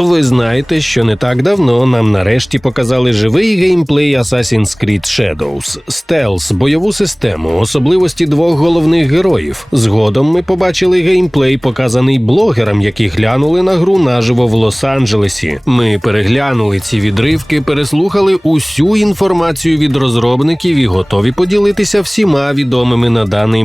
Ви знаєте, що не так давно нам нарешті показали живий геймплей Assassin's Creed Shadows, стелс, бойову систему, особливості двох головних героїв. Згодом ми побачили геймплей, показаний блогерам, які глянули на гру наживо в Лос-Анджелесі. Ми переглянули ці відривки, переслухали усю інформацію від розробників і готові поділитися всіма відомими на даний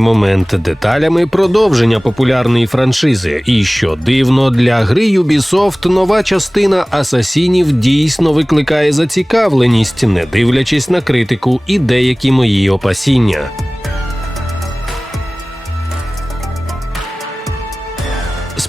момент деталями продовження популярної франшизи. І що дивно для гри Ubisoft нова частина асасінів дійсно викликає зацікавленість, не дивлячись на критику і деякі мої опасіння.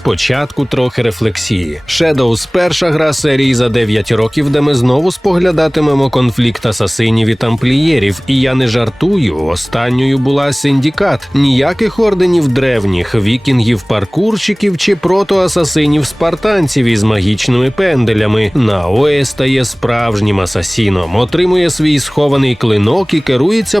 Спочатку трохи рефлексії. Shadows – перша гра серії за 9 років, де ми знову споглядатимемо конфлікт асасинів і тамплієрів. І я не жартую. Останньою була синдикат. Ніяких орденів древніх, вікінгів, паркурщиків чи протоасасинів спартанців із магічними пенделями. Наоє стає справжнім асасіном, отримує свій схований клинок і керується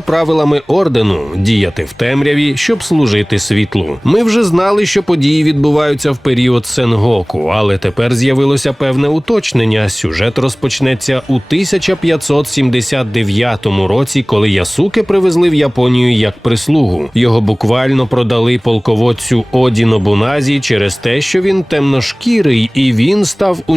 правилами ордену діяти в темряві, щоб служити світлу. Ми вже знали, що події відбуваються в період Сенгоку, але тепер з'явилося певне уточнення. Сюжет розпочнеться у 1579 році, коли Ясуке привезли в Японію як прислугу. Його буквально продали полководцю Оді Нобуназі через те, що він темношкірий, і він став у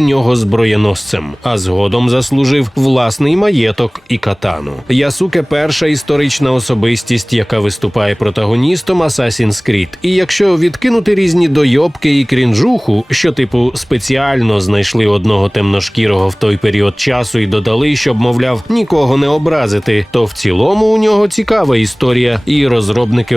нього зброєносцем, а згодом заслужив власний маєток і катану. Ясуке перша історична особистість, яка виступає протагоністом Assassin's Creed. І якщо відкинути різні дойобки і крінжуху, що типу спеціально знайшли одного темношкірого в той період часу і додали, щоб, мовляв, нікого не образити, то в цілому у нього цікава історія, і розробники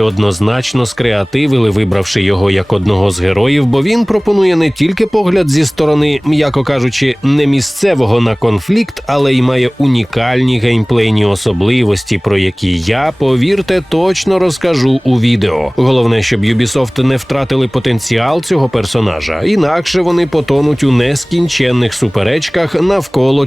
однозначно скреативили, вибравши його як одного з героїв, бо він пропонує не тільки погляд зі сторони, м'яко кажучи, не місцевого на конфлікт, але й має унікальні геймплейні особливості, про які я, повірте, точно розкажу у відео. Головне, щоб Ubisoft не втратили потенціал цього персонажа, інакше вони потонуть у нескінченних суперечках навколо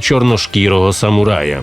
чорношкірого самурая.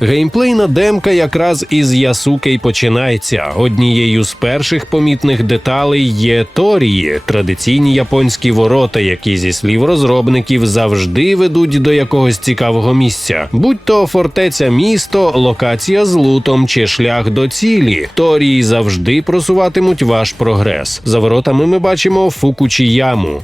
Геймплейна демка якраз із Ясуки й починається. Однією з перших помітних деталей є Торії, традиційні японські ворота, які зі слів розробників завжди ведуть до якогось цікавого місця, будь то фортеця місто, локація з лутом чи шлях до цілі. Торії завжди просуватимуть ваш прогрес. За воротами ми бачимо Фукучіяму,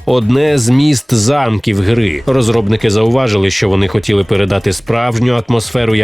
одне з міст замків гри. Розробники зауважили, що вони хотіли передати справжню атмосферу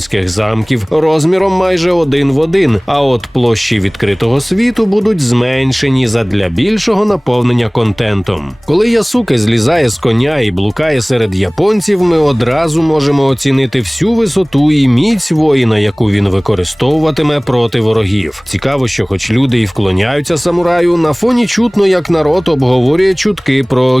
японських замків розміром майже один в один. А от площі відкритого світу будуть зменшені задля більшого наповнення контентом. Коли Ясуке злізає з коня і блукає серед японців, ми одразу можемо оцінити всю висоту і міць воїна, яку він використовуватиме проти ворогів. Цікаво, що, хоч люди і вклоняються самураю, на фоні чутно, як народ обговорює чутки про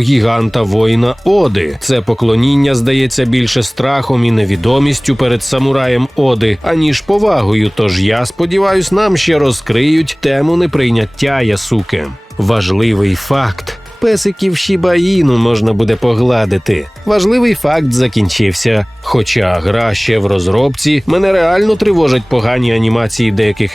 гіганта воїна Оди. Це поклоніння здається більше страхом і невідомістю перед самураєм Оди, аніж повагою. Тож я сподіваюсь, нам ще розкриють тему неприйняття Ясуки. Важливий факт. Песиків Шібаїну можна буде погладити. Важливий факт закінчився. Хоча гра ще в розробці, мене реально тривожать погані анімації деяких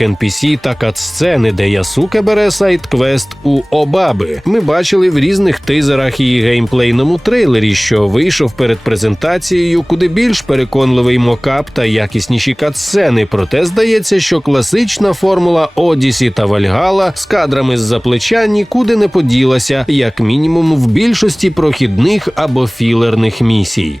NPC та катсцени, де Ясука бере сайт-квест у Обаби. Ми бачили в різних тизерах і геймплейному трейлері, що вийшов перед презентацією, куди більш переконливий мокап та якісніші катсцени. Проте здається, що класична формула Одісі та Вальгала з кадрами з-за плеча нікуди не поділася, як мінімум в більшості прохідних або філерних місій.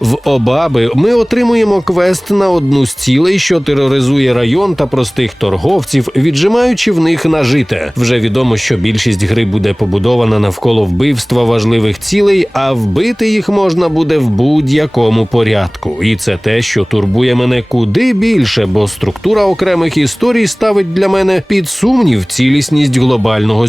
В Обаби ми отримуємо квест на одну з цілей, що тероризує район та простих торговців, віджимаючи в них нажите. Вже відомо, що більшість гри буде побудована навколо вбивства важливих цілей, а вбити їх можна буде в будь-якому порядку. І це те, що турбує мене куди більше, бо структура окремих історій ставить для мене під сумнів цілісність глобального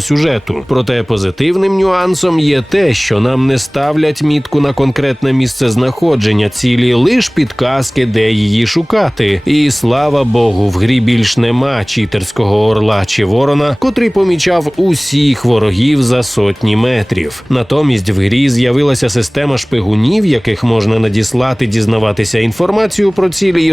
сюжету. Проте позитивним нюансом є те, що нам не ставлять мітку на конкретне місце знаходження цілі, лиш підказки, де її шукати. І слава Богу, в грі більш нема читерського орла чи ворона, котрий помічав усіх ворогів за сотні метрів. Натомість в грі з'явилася система шпигунів, яких можна надіслати, дізнаватися інформацію про цілі і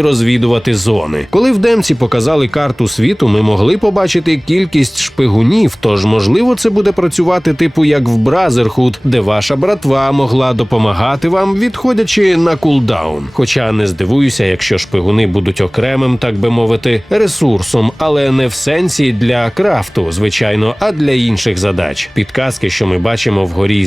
розвідувати зони. Коли в демці показали карту світу, ми могли побачити кількість шпигунів, тож можливо це буде працювати типу як в Бразері, Бразерхуд, де ваша братва могла допомагати вам, відходячи на кулдаун. Хоча не здивуюся, якщо шпигуни будуть окремим, так би мовити, ресурсом, але не в сенсі для крафту, звичайно, а для інших задач. Підказки, що ми бачимо вгорі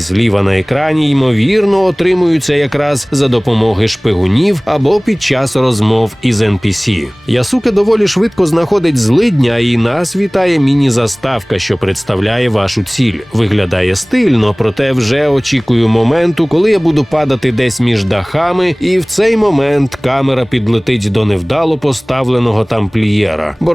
зліва на екрані, ймовірно, отримуються якраз за допомоги шпигунів або під час розмов із NPC. Ясуке доволі швидко знаходить злидня, і нас вітає міні-заставка, що представляє вашу ціль. Виглядає стильно, проте вже очікую моменту, коли я буду падати десь між дахами, і в цей момент камера підлетить до невдало поставленого тамплієра. Бо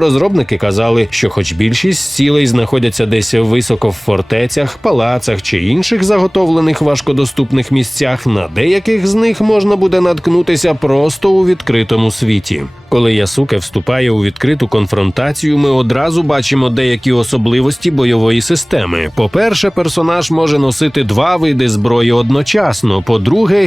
розробники казали, що, хоч більшість цілей знаходяться десь високо в фортецях, палацах чи інших заготовлених важкодоступних місцях, на деяких з них можна буде наткнутися просто у відкритому світі. Коли Ясуке вступає у відкриту конфронтацію, ми одразу бачимо деякі особливості бойової системи. По-перше, персонаж може носити два види зброї одночасно. По-друге,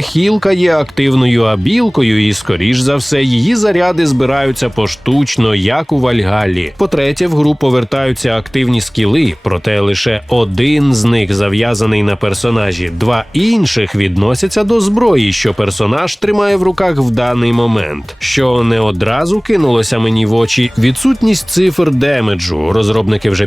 хілка є активною абілкою, і, скоріш за все, її заряди збираються поштучно, як у Вальгаллі. По-третє, в гру повертаються активні скіли, проте лише один з них зав'язаний на персонажі. Два інших відносяться до зброї, що персонаж тримає в руках в даний момент, що не одразу одразу кинулося мені в очі відсутність цифр демеджу. Розробники вже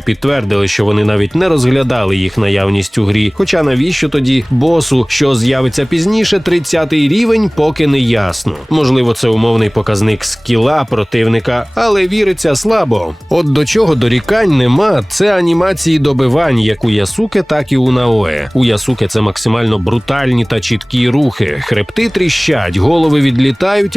підтвердили, що вони навіть не розглядали їх наявність у грі. Хоча навіщо тоді босу, що з'явиться пізніше, 30-й рівень, поки не ясно. Можливо, це умовний показник скіла противника, але віриться слабо. От до чого дорікань нема, це анімації добивань, як у Ясуке, так і у Наое. У Ясуке це максимально брутальні та чіткі рухи. Хребти тріщать, голови відлітають,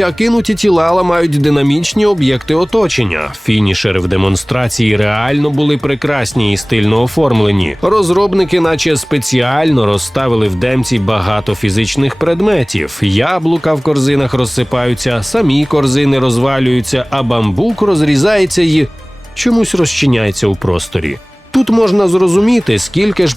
а кинуті тіла ламають динамічні динамічні об'єкти оточення. Фінішери в демонстрації реально були прекрасні і стильно оформлені. Розробники, наче спеціально розставили в демці багато фізичних предметів. Яблука в корзинах розсипаються, самі корзини розвалюються, а бамбук розрізається і чомусь розчиняється у просторі. Тут можна зрозуміти, скільки ж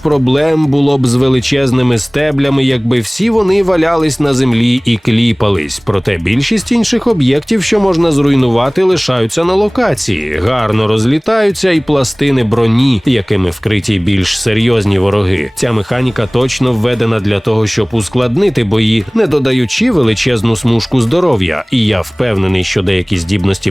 проблем було б з величезними стеблями, якби всі вони валялись на землі і кліпались. Проте більшість інших об'єктів, що можна зруйнувати, лишаються на локації, гарно розлітаються і пластини броні, якими вкриті більш серйозні вороги. Ця механіка точно введена для того, щоб ускладнити бої, не додаючи величезну смужку здоров'я. І я впевнений, що деякі здібності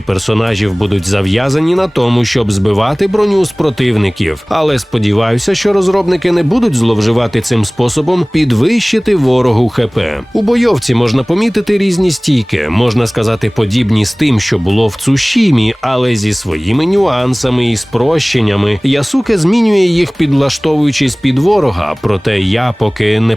персонажів будуть зав'язані на тому, щоб збивати броню з противників. Але сподіваюся, що розробники не будуть зловживати цим способом підвищити ворогу ХП. У бойовці можна помітити різні стійки, можна сказати, подібні з тим, що було в Цушімі, але зі своїми нюансами і спрощеннями. Ясуке змінює їх, підлаштовуючись під ворога. Проте я поки не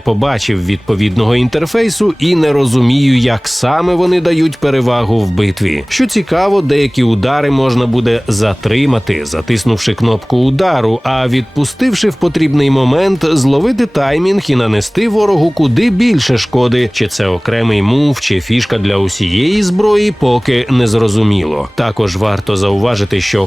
побачив відповідного інтерфейсу і не розумію, як саме вони дають перевагу в битві. Що цікаво, деякі удари можна буде затримати, затиснувши кнопку удару удару, а відпустивши в потрібний момент, зловити таймінг і нанести ворогу куди більше шкоди, чи це окремий мув, чи фішка для усієї зброї, поки не зрозуміло. Також варто зауважити, що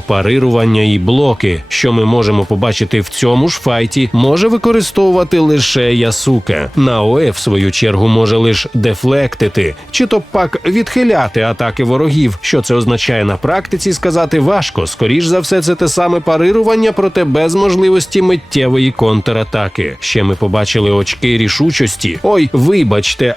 парирування і блоки, що ми можемо побачити в цьому ж файті, може використовувати лише ясуке. Наоe, в свою чергу, може лише дефлектити, чи то пак відхиляти атаки ворогів. Що це означає на практиці, сказати важко. Скоріш за все, це те саме парирування, проте без можливості миттєвої контратаки. Ще ми побачили очки рішучості. Ой, вибачте,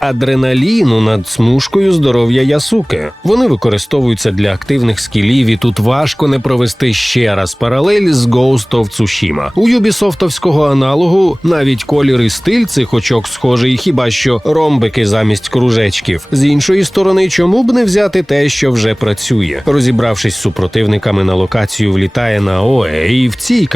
адреналіну над смужкою здоров'я ясуки. Вони використовуються для активних скілів, і тут важко не провести ще раз паралель з Ghost of Tsushima. У юбісофтовського аналогу навіть колір і стиль цих очок схожий, хіба що ромбики замість кружечків. З іншої сторони, чому б не взяти те, що вже працює, розібравшись з супротивниками на локацію, влітає на ОЕ, і в цій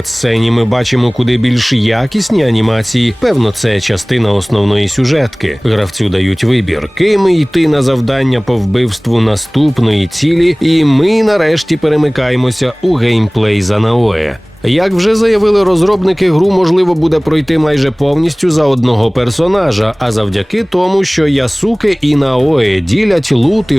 катсцені ми бачимо куди більш якісні анімації. Певно, це частина основної сюжетки. Гравцю дають вибір, ким йти на завдання по вбивству наступної цілі, і ми нарешті перемикаємося у геймплей за Наоe. Як вже заявили розробники, гру можливо буде пройти майже повністю за одного персонажа, а завдяки тому, що Ясуке і Наое ділять лут і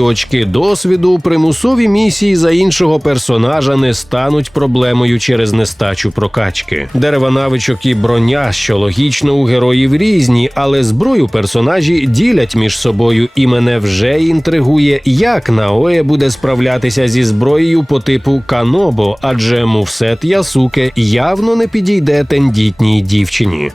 очки досвіду, примусові місії за іншого персонажа не стануть проблемою через нестачу прокачки. Дерева навичок і броня, що логічно у героїв різні, але зброю персонажі ділять між собою, і мене вже інтригує, як Наое буде справлятися зі зброєю по типу Канобо, адже мувсет Ясуке Ясуке явно не підійде тендітній дівчині.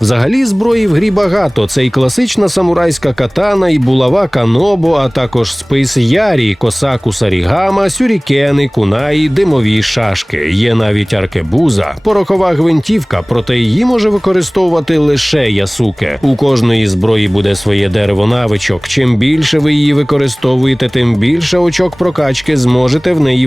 Взагалі зброї в грі багато. Це і класична самурайська катана, і булава канобо, а також спис ярі, косаку сарігама, сюрікени, кунаї, димові шашки. Є навіть аркебуза, порохова гвинтівка, проте її може використовувати лише ясуке. У кожної зброї буде своє дерево навичок. Чим більше ви її використовуєте, тим більше очок прокачки зможете в неї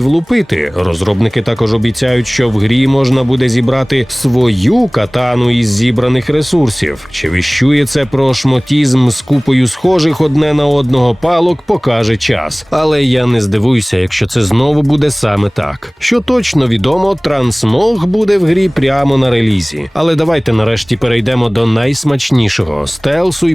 влупити. Розробники також обіцяють, що в грі можна буде зібрати свою катану із зібраних ресурсів. Чи віщує це про шмотізм з купою схожих одне на одного палок, покаже час. Але я не здивуюся, якщо це знову буде саме так. Що точно відомо, трансмог буде в грі прямо на релізі. Але давайте нарешті перейдемо до найсмачнішого стелсу і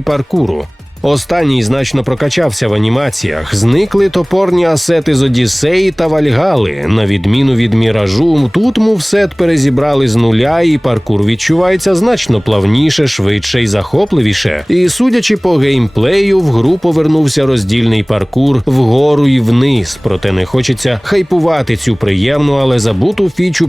паркуру. Останній значно прокачався в анімаціях. Зникли топорні асети з Одіссеї та Вальгали. На відміну від міражу, тут мувсет перезібрали з нуля, і паркур відчувається значно плавніше, швидше і захопливіше. І судячи по геймплею, в гру повернувся роздільний паркур вгору і вниз. Проте не хочеться хайпувати цю приємну, але забуту фічу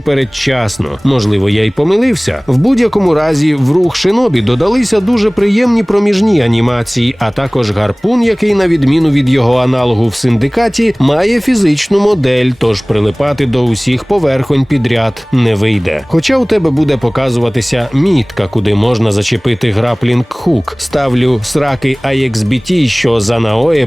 передчасно. Можливо, я й помилився. В будь-якому разі в рух шинобі додалися дуже приємні проміжні анімації а також гарпун, який, на відміну від його аналогу в синдикаті, має фізичну модель, тож прилипати до усіх поверхонь підряд не вийде. Хоча у тебе буде показуватися мітка, куди можна зачепити граплінг хук. Ставлю сраки IXBT, що за наое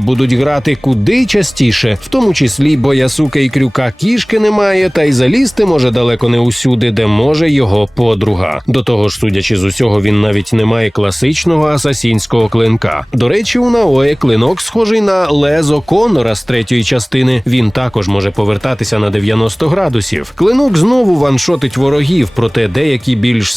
будуть грати куди частіше, в тому числі бо ясука і крюка кішки немає, та й залізти може далеко не усюди, де може його подруга. До того ж, судячи з усього, він навіть не має класичного асасінського клинка. До речі, у Наое клинок схожий на лезо Конора з третьої частини. Він також може повертатися на 90 градусів. Клинок знову ваншотить ворогів, проте деякі більш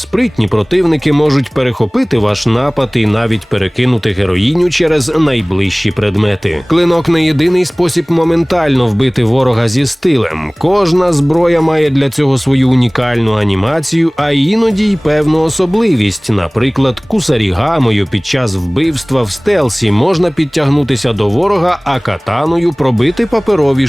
спритні противники можуть перехопити ваш напад і навіть перекинути героїню через найближчі предмети. Клинок не єдиний спосіб моментально вбити ворога зі стилем. Кожна зброя має для цього свою унікальну анімацію, а іноді й певну особливість, наприклад, кусарігамою під час вбивства в стелсі можна підтягнутися до ворога, а катаною пробити паперові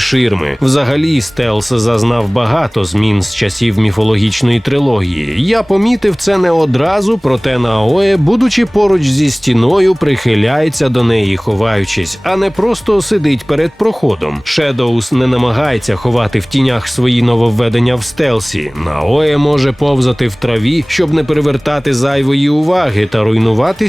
ширми. Взагалі, стелс зазнав багато змін з часів міфологічної трилогії. Я помітив це не одразу, проте Наое, будучи поруч зі стіною, прихиляється до неї, ховаючись, а не просто сидить перед проходом. Шедоус не намагається ховати в тінях свої нововведення в стелсі. Наое може повзати в траві, щоб не привертати зайвої уваги та руйнувати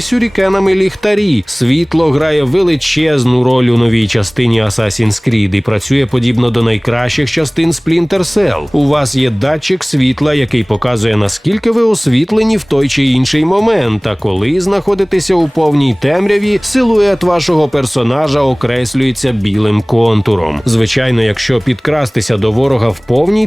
сюрікенами ліхтарі. Світло грає величезну роль у новій частині Assassin's Creed і працює подібно до найкращих частин Splinter Cell. У вас є датчик світла, який показує наскільки ви освітлені в той чи інший момент. А коли знаходитеся у повній темряві, силует вашого персонажа окреслюється білим контуром. Звичайно, якщо підкрастися до ворога в повній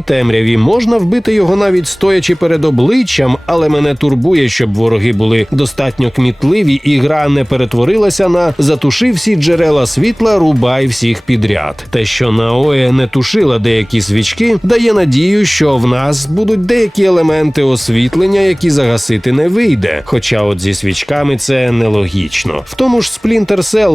темряві, можна вбити його навіть стоячи перед обличчям, але мене турбує, щоб вороги були достатньо кмітливі і гра не перетворилася на затуши всі джерела світла, рубай всіх підряд. Те, що Наоє не тушила деякі свічки, дає надію, що в нас будуть деякі елементи освітлення, які загасити не вийде. Хоча, от зі свічками це нелогічно. В тому ж Splinter Cell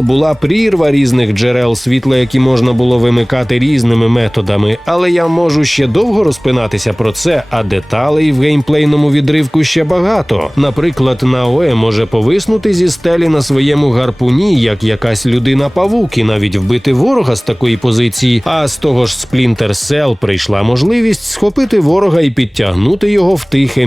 була прірва різних джерел світла, які можна було вимикати різними методами, але я можу ще довго розпинатися про це, а деталей в геймплейному відривку ще багато. Наприклад, Наоє може повиснути зі стелі на своєму гарпуні, як якась людина павук, і навіть вбити ворога з такої позиції. А з того ж Splinter Cell прийшла можливість схопити ворога і підтягнути його в тихе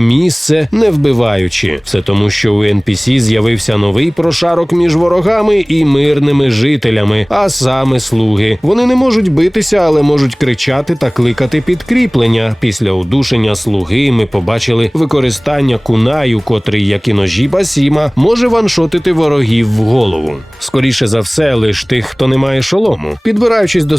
місце, не вбиваючи. Все тому, що у NPC з'явився новий прошарок між ворогами і мирними жителями, а саме слуги. Вони не можуть битися, але можуть кричати та кликати підкріплення. Після удушення слуги ми побачили використання кунаю, котрий, як і ножі Басіма, може ваншотити ворогів в голову. Скоріше за все, лиш тих, хто не має шолому. Підбираючись до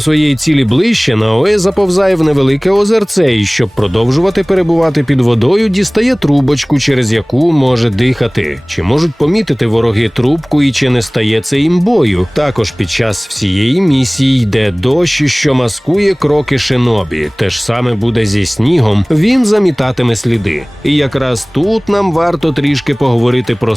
своєї цілі ближче, Наое заповзає в невелике озерце і щоб продовжувати перебувати під водою, дістає трубочку, через яку може дихати. Чи можуть помітити вороги трубку і чи не стає це імбою? Також під час всієї місії йде дощ, що маскує кроки шинобі. Те ж саме буде зі снігом. Він замітатиме сліди. І якраз тут нам варто трішки поговорити про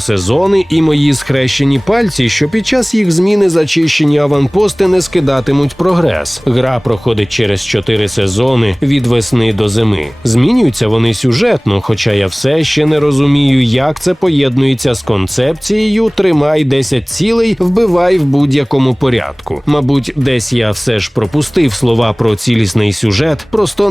сезони і мої схрещені пальці, що під час їх зміни зачищені аванпости не скидатимуть прогрес. Гра проходить через чотири сезони від весни до зими. Змінюються вони сюжетно, хоча я все ще не розумію, як це поєднується з концепцією Тримай 10 цілей, вбивай в будь-якому порядку. Мабуть, десь я все ж пропустив слова про цілісний сюжет, просто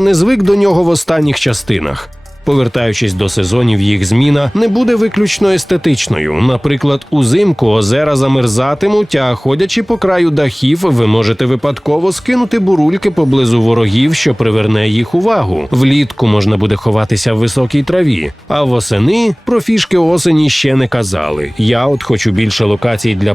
не звик до нього в останніх частинах. Повертаючись до сезонів, їх зміна не буде виключно естетичною. Наприклад, узимку озера замерзатимуть, а ходячи по краю дахів, ви можете випадково скинути бурульки поблизу ворогів, що приверне їх увагу. Влітку можна буде ховатися в високій траві. А восени про фішки осені ще не казали. Я от хочу більше локацій для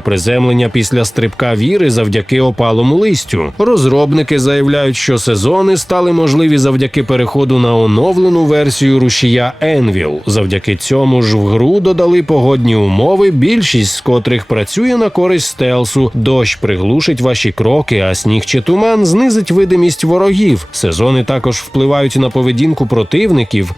приземлення після стрибка віри завдяки опалому листю. Розробники заявляють, що сезони стали можливі завдяки переходу на оновлену версію рушія Envil. Завдяки цьому ж в гру додали погодні умови, більшість з котрих працює на користь стелсу. Дощ приглушить ваші кроки, а сніг чи туман знизить видимість ворогів. Сезони також впливають на поведінку противників.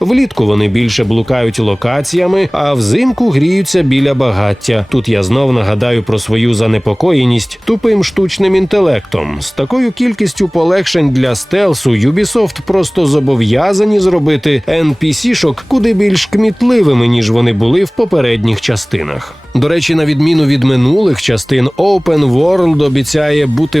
Влітку вони більше блукають локаціями, а взимку гріються біля багаття. Тут я знов нагадаю про свою занепокоєність тупим штучним інтелектом. З такою кількістю полегшень для стелсу Ubisoft просто зобов'язані зробити NPC-шок куди більш кмітливими, ніж вони були в попередніх частинах. До речі, на відміну від минулих частин, Open World обіцяє бути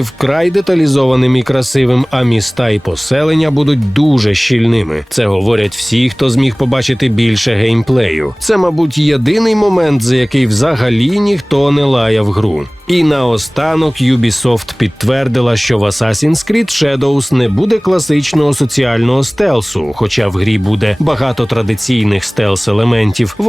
вкрай деталізованим і красивим, а міста і поселення будуть дуже щільними. Це говорять всі, хто зміг побачити більше геймплею. Це, мабуть, єдиний момент, за який взагалі ніхто не лаяв гру. І наостанок Ubisoft підтвердила, що в Assassin's Creed Shadows не буде класичного соціального стелсу, хоча в грі буде багато традиційних стелс-елементів, в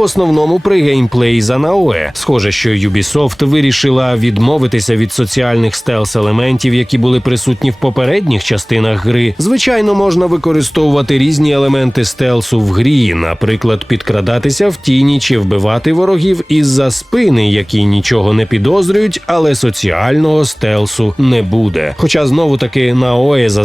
основному при геймплеї за Наоe. Схоже, що Ubisoft вирішила відмовитися від соціальних стелс-елементів, які були присутні в попередніх частинах гри. Звичайно, можна використовувати різні елементи стелсу в грі, наприклад, підкрадатися в тіні чи вбивати ворогів із-за спини, які нічого не підозрюють але соціального стелсу не буде. Хоча знову таки Наоє за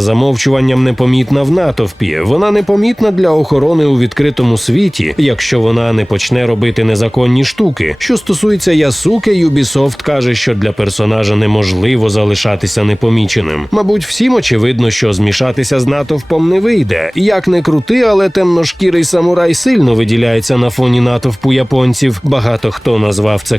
замовчуванням непомітна в натовпі. Вона непомітна для охорони у відкритому світі, якщо вона не почне робити незаконні штуки. Що стосується Ясуки, Ubisoft каже, що для персонажа неможливо залишатися непоміченим. Мабуть, всім очевидно, що змішатися з натовпом не вийде. Як не крути, але темношкірий самурай сильно виділяється на фоні натовпу японців. Багато хто назвав це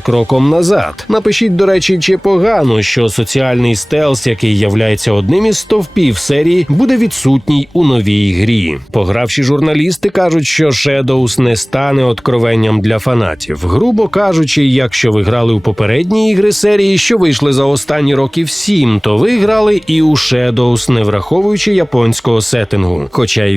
кроком назад. Напишіть, до речі, чи погано, що соціальний стелс, який являється одним із стовпів серії, буде відсутній у новій грі. Погравші журналісти кажуть, що Shadows не стане откровенням для фанатів. Грубо кажучи, якщо ви грали у попередні ігри серії, що вийшли за останні років сім, то ви грали і у Shadows, не враховуючи японського сеттингу. Хоча й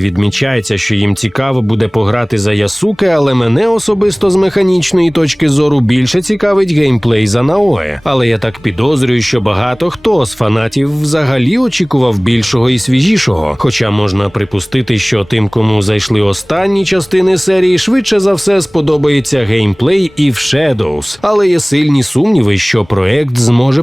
відмічається, що їм цікаво буде пограти за Ясуке, але мене особисто з механічної точки зору більше цікавить геймплей за Наоe. Але я так підозрюю, що багато хто з фанатів взагалі очікував більшого і свіжішого. Хоча можна припустити, що тим, кому зайшли останні частини серії, швидше за все сподобається геймплей і в Shadows. Але є сильні сумніви, що проект зможе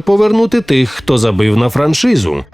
повернути тих, хто забив на франшизу.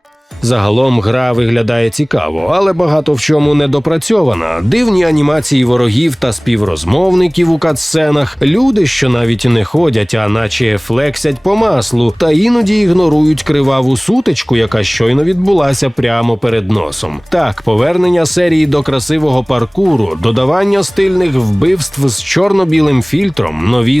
Загалом гра виглядає цікаво, але багато в чому недопрацьована. Дивні анімації ворогів та співрозмовників у катсценах, люди, що навіть не ходять, а наче флексять по маслу, та іноді ігнорують криваву сутичку, яка щойно відбулася прямо перед носом. Так, повернення серії до красивого паркуру, додавання стильних вбивств з чорно-білим фільтром, нові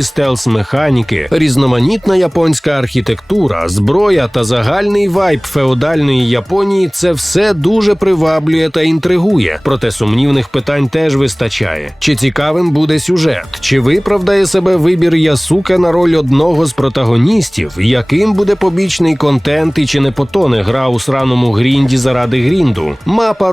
стелс-механіки, різноманітна японська архітектура, зброя та загальний вайб феодальної Японії це все дуже приваблює та інтригує. Проте сумнівних питань теж вистачає. Чи цікавим буде сюжет? Чи виправдає себе вибір Ясука на роль одного з протагоністів? Яким буде побічний контент і чи не потоне гра у сраному грінді заради грінду? Мапа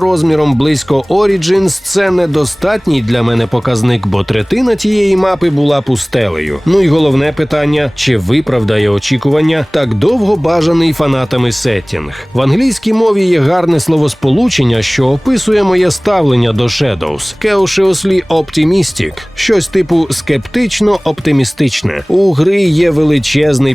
розміром близько Origins – це недостатній для мене показник, бо третина тієї мапи була пустелею. Ну і головне питання: чи виправдає очікування так довго бажаний фанатами сеттінг? В англійській англійській мові є гарне словосполучення, що описує моє ставлення до Shadows. Cautiously optimistic. щось типу скептично оптимістичне. У гри є величезний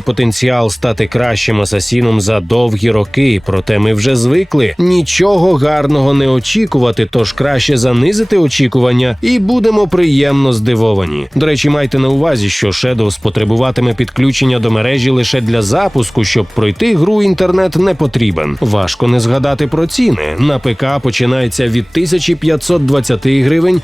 потенціал стати кращим асасіном за довгі роки, проте ми вже звикли нічого гарного не очікувати, тож краще занизити очікування і будемо приємно здивовані. До речі, майте на увазі, що Shadows потребуватиме підключення до мережі лише для запуску, щоб пройти гру інтернет не потрібен. Важко не згадати про ціни. На ПК починається від 1520 гривень,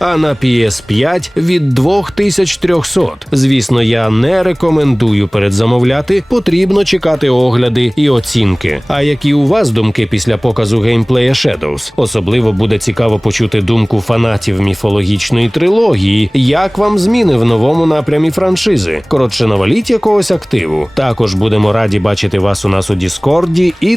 а на PS5 від 2300. Звісно, я не рекомендую передзамовляти. Потрібно чекати огляди і оцінки. А які у вас думки після показу геймплея Shadows? Особливо буде цікаво почути думку фанатів міфологічної трилогії. Як вам зміни в новому напрямі франшизи? Коротше, наваліть якогось активу. Також будемо раді бачити вас у нас у Діскорді і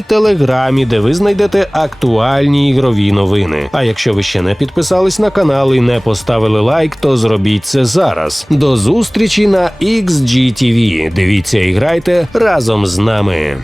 Телеграмі, де ви знайдете актуальні ігрові новини. А якщо ви ще не підписались на канал і не поставили лайк, то зробіть це зараз. До зустрічі на XGTV. Дивіться і грайте разом з нами.